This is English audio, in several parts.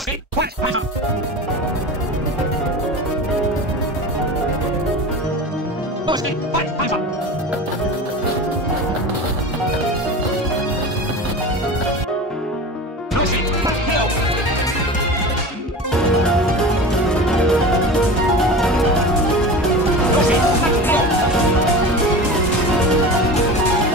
Rossi, fight, fighter. Rossi, fight, fighter. Rossi,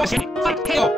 Rossi, fight, kill.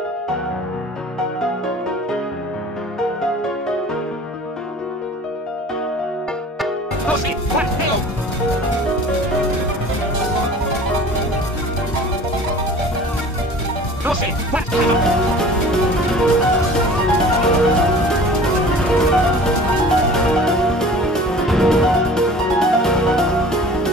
Rossi, fight, kill. Rossi, fight, kill.